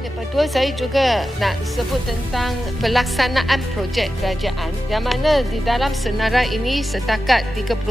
Lepas tu saya juga nak sebut tentang pelaksanaan projek kerajaan yang mana di dalam senarai ini setakat 31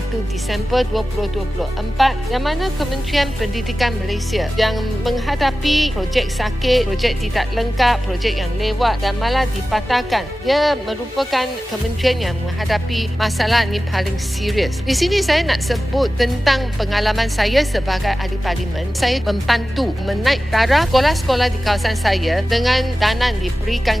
Disember 2024 yang mana Kementerian Pendidikan Malaysia yang menghadapi projek sakit, projek tidak lengkap, projek yang lewat dan malah dipatahkan. Ia merupakan kementerian yang menghadapi masalah ini paling serius. Di sini saya nak sebut tentang pengalaman saya sebagai ahli parlimen. Saya membantu menaik taraf sekolah-sekolah di kawasan saya dengan dana yang diberikan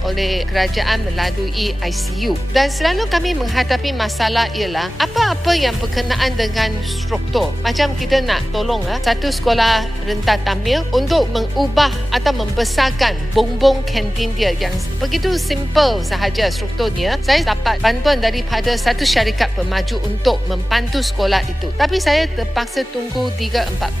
oleh kerajaan melalui ICU. Dan selalu kami menghadapi masalah ialah apa-apa yang berkenaan dengan struktur. Macam kita nak tolong ah, satu sekolah rentas tamil untuk mengubah atau membesarkan bongbong kantin dia yang begitu simple sahaja strukturnya. Saya dapat bantuan daripada satu syarikat pemaju untuk membantu sekolah itu. Tapi saya terpaksa tunggu 3-4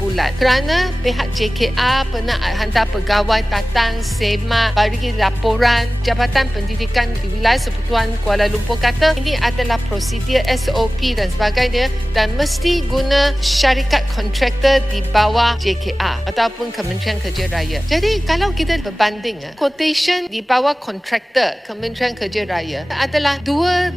bulan kerana pihak JKR pernah hantar pegawai datang semak bagi laporan Jabatan Pendidikan di Wilayah Sekutuan Kuala Lumpur kata ini adalah prosedur SOP dan sebagainya dan mesti guna syarikat kontraktor di bawah JKR ataupun Kementerian Kerja Raya. Jadi kalau kita berbanding ah, quotation di bawah kontraktor Kementerian Kerja Raya adalah dua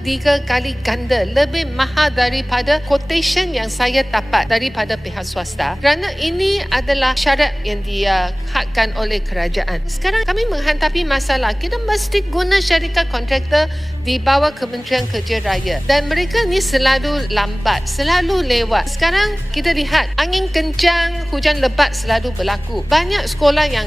tiga kali ganda lebih mahal daripada quotation yang saya dapat daripada pihak swasta kerana ini adalah syarat yang dihadkan oleh kerajaan. Sekarang kami menghadapi masalah kita mesti guna syarikat kontraktor di bawah Kementerian Kerja Raya dan mereka ni selalu lambat, selalu lewat. Sekarang kita lihat angin kencang, hujan lebat selalu berlaku. Banyak sekolah yang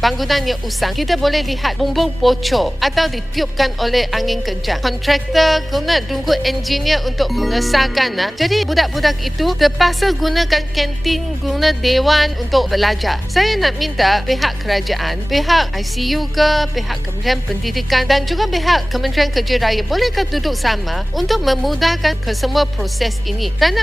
bangunannya usang. Kita boleh lihat bumbung bocor atau ditiupkan oleh angin kencang. Kontraktor guna tunggu engineer untuk mengesahkan. ah. Jadi budak-budak itu terpaksa gunakan kantin, guna dewan untuk belajar. Saya nak minta pihak kerajaan, pihak ICU ke, pihak Kementerian Pendidikan dan juga pihak Kementerian Kerja Raya bolehkah duduk sama untuk memudahkan ke semua proses ini kerana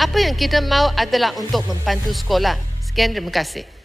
apa yang kita mahu adalah untuk membantu sekolah. Sekian terima kasih.